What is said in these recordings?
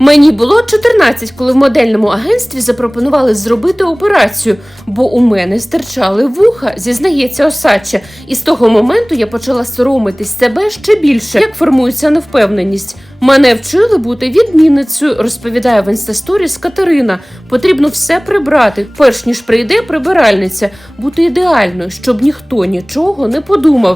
Мені було 14, коли в модельному агентстві запропонували зробити операцію, бо у мене стирчали вуха, зізнається Осадча. І з того моменту я почала соромитись себе ще більше. Як формується невпевненість? Мене вчили бути відмінницею, розповідає в інстасторіс Катерина. Потрібно все прибрати, перш ніж прийде прибиральниця, бути ідеальною, щоб ніхто нічого не подумав.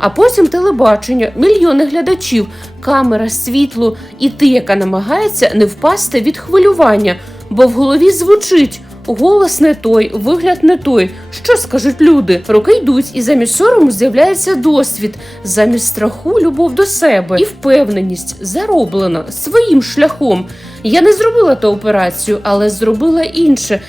А потім телебачення, мільйони глядачів, камера, світло і ти, яка намагається не впасти від хвилювання, бо в голові звучить. Голос не той, вигляд не той. Що скажуть люди? Роки йдуть, і замість сорому з'являється досвід, замість страху любов до себе і впевненість зароблена своїм шляхом. Я не зробила ту операцію, але зробила інше.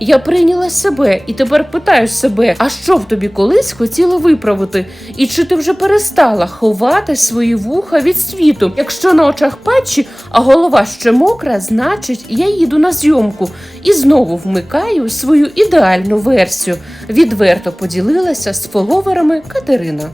Я прийняла себе і тепер питаю себе: а що в тобі колись хотіла виправити? І чи ти вже перестала ховати свої вуха від світу? Якщо на очах патчі, а голова ще мокра, значить я їду на зйомку і знову вмикаю свою ідеальну версію. Відверто поділилася з фоловерами Катерина.